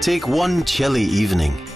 Take one chilly evening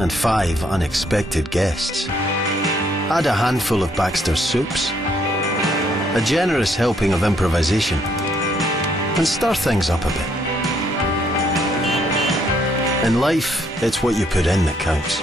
and five unexpected guests. Add a handful of Baxter's soups, a generous helping of improvisation, and stir things up a bit. In life, it's what you put in that counts.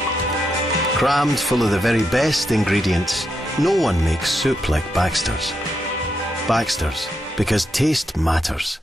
Crammed full of the very best ingredients, no one makes soup like Baxter's. Baxter's, because taste matters.